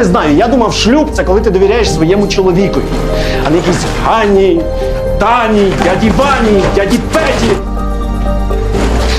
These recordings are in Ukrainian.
не знаю. Я думав, шлюб це коли ти довіряєш своєму чоловікові, а не якійсь Гані, Тані, дяді Вані, дяді Петі.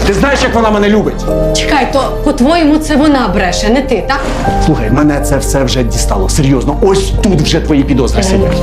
Ти знаєш, як вона мене любить? Чекай, то по-твоєму це вона бреше, не ти, так? Слухай, мене це все вже дістало. Серйозно, ось тут вже твої підозри сидять.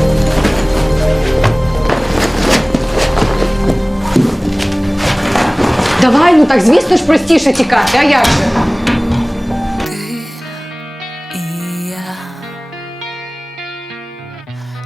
Давай, ну так звісно ж простіше тікати, а як же?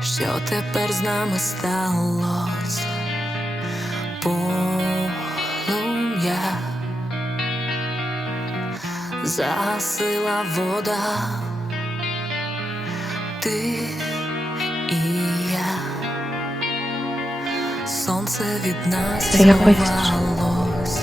Що тепер з нами сталося? Полум'я Загасила вода, ти і я. Сонце від нас сховалось.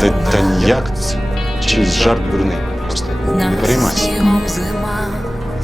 Та, та ніяк це чийсь жарт дурний. Просто не переймайся. снігом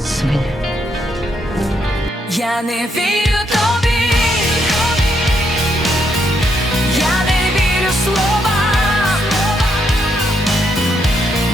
зима. Я не вірю тобі. Я не вірю словам.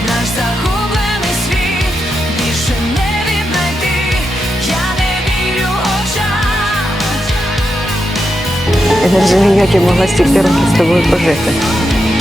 Наш загублений світ більше не віднайти. Я не вірю очам. Я не розумію, як я могла стільки років з тобою пожити.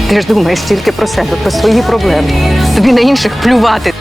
Ти ж думаєш тільки про себе, про свої проблеми. Тобі на інших плювати.